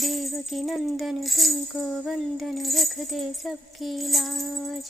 देवकी नंदन, तुमको वंदन रख दे सबकी लाज।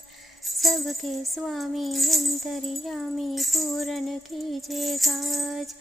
सबके स्वामी अंतर्यामी पूरन कीजे काज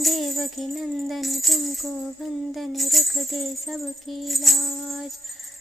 देव की नंदन, तुमको वंदन रख दे सबकी लाज।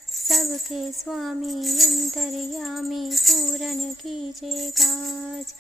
सबके स्वामी अंतर्यामी पूरन कीजे काज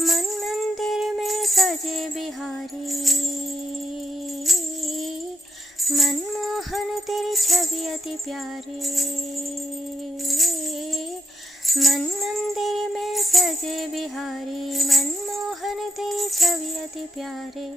मन मंदिर में सजे बिहारी। तेरी छवि अति प्यारे। मन मंदिर में सजे बिहारी मनमोहन तेरी छवि अति प्यारे।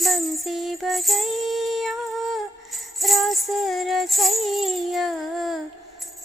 बंसी बजैया, रस रचैया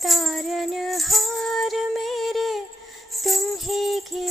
तारन हार मेरे, तुम ही खिवैया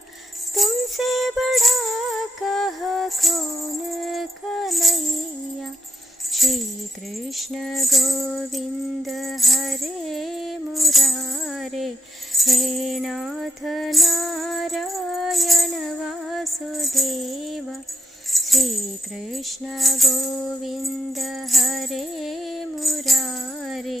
श्री कृष्ण गोविंद हरे मुरारे हे नाथ नारायण वासुदेव। श्री कृष्ण गोविंद हरे मुरारे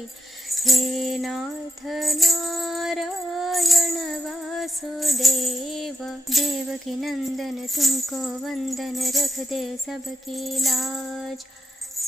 हे नाथ नारायण वासुदेव। देवकी नंदन तुमको वंदन रख दे सबकी लाज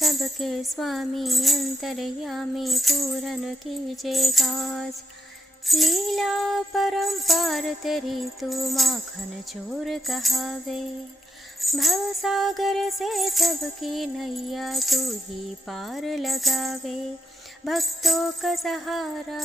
सबके स्वामी अंतर्यामी पूरन कीजे काज। लीला परम्पार तेरी तू माखन चोर कहावे। भव सागर से सबकी नैया तू ही पार लगावे। भक्तों का सहारा,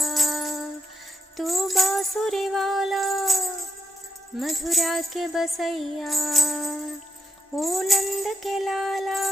तू बांसुरी वाला, मधुरा के बसैया, ओ नंद के लाला।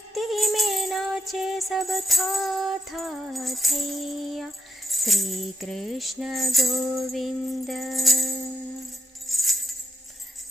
भक्ति में नाचे सब था था थैया श्री कृष्ण गोविंद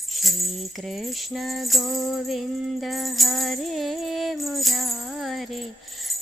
श्री कृष्ण गोविंद हरे मुरारे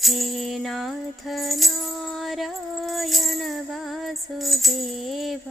हे नाथ नारायण वासुदेव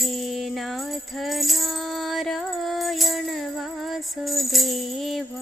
हे नाथ नारायण वासुदेव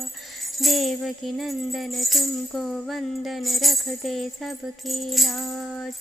देवकी नंदन तुमको वंदन रख दे सबकी लाज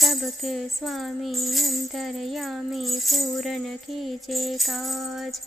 सबके स्वामी अंतरयामी पूरन कीजे काज।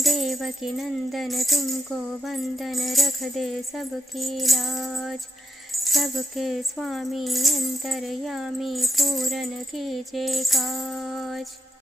देवकी नंदन तुमको वंदन रख दे सबकी लाज। सबके स्वामी अंतरयामी पूरन कीजे काज।